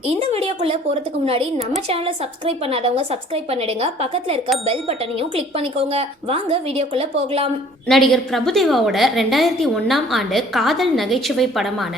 இந்த வீடியோக்குள்ளே போறதுக்கு முன்னாடி நம்ம சேனலை சப்ஸ்கிரைப் பண்ணாதவங்க சப்ஸ்கிரைப் பண்ணிடுங்க. பக்கத்துல இருக்க பெல் பட்டனையும் கிளிக் பண்ணிக்கோங்க. வாங்க வீடியோக்குள்ளே போகலாம். நடிகர் பிரபுதேவாவோட ரெண்டாயிரத்தி ஒன்றாம் ஆண்டு காதல் நகைச்சுவை படமான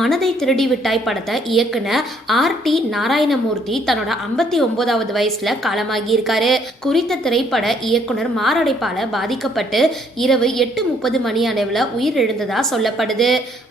மனதை திருடி விட்டாய் படத்தை இயக்குனர் ஆர் டி நாராயணமூர்த்தி தன்னோட ஐம்பத்தி ஒன்பதாவது வயசுல காலமாகியிருக்காரு. குறித்த திரைப்பட இயக்குனர் மாரடைப்பால பாதிக்கப்பட்டு இரவு எட்டு முப்பது மணி அளவில் உயிரிழந்ததா சொல்லப்படுது.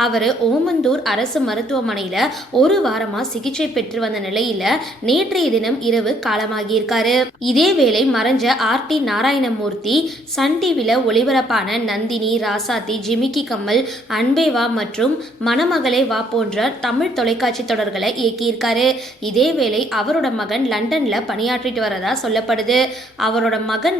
அவர் ஓமந்தூர் அரசு மருத்துவமனையில் ஒரு வாரமாக சிகிச்சை பெற்று வந்த நிலையில நேற்றைய தினம் இரவு காலமாகியிருக்காரு. இதேவேளை மறைஞ்ச ஆர் டி நாராயணமூர்த்தி சன் டிவியில் ஒளிபரப்பான நந்தினி ராசாத்தி ஜிமிக்கி கம்மல் அன்பேவா மற்றும் மணமகளே வா போன்ற தமிழ் தொலைக்காட்சி தொடர்களை இயக்கியிருக்காரு. இதேவேளை அவரோட மகன் லண்டன்ல பணியாற்றிட்டு வரதா சொல்லப்படுது. அவரோட மகன்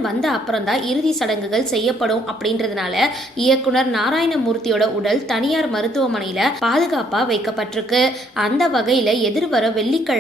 வந்த அப்புறம் தான் இறுதி சடங்குகள் செய்யப்படும் அப்படின்றதுனால இயக்குனர் நாராயணமூர்த்தியோட உடல் தனியார் மருத்துவமனையில பாதுகாப்பா வைக்கப்பட்டிருக்கு. அந்த வகையில எதிர்வர வெள்ளிக்கிழமை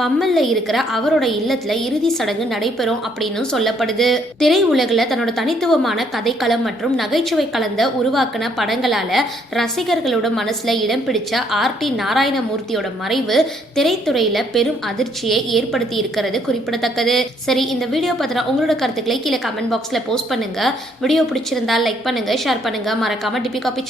பம்மல்ல இருக்கிற அவரோட இல்லத்துல இறுதி சடங்கு நடைபெறும் அப்படின்னு சொல்லப்படுது. திரையுலகில் தன்னோட தனித்துவமான கதைக்களம் மற்றும் நகைச்சுவை கலந்த உருவாக்கின படங்களால ரசிகர்களோட மனசுல இடம் பிடிச்ச ஆர் டி நாராயணமூர்த்தியோட மறைவு திரைத்துறையில பெரும் அதிர்ச்சியை ஏற்படுத்தி இருக்கிறது குறிப்பிடத்தக்கது. சரி இந்த வீடியோ பத்தின உங்களோட கருத்துக்களை கீழே கமெண்ட் பாக்ஸ்ல போஸ்ட் பண்ணுங்க. வீடியோ பிடிச்சிருந்தா லைக் பண்ணுங்க ஷேர் பண்ணுங்க. மறக்காம டிபி காபி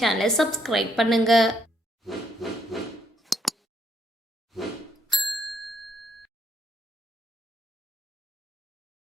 சேனலை சப்ஸ்கிரைப் பண்ணுங்க.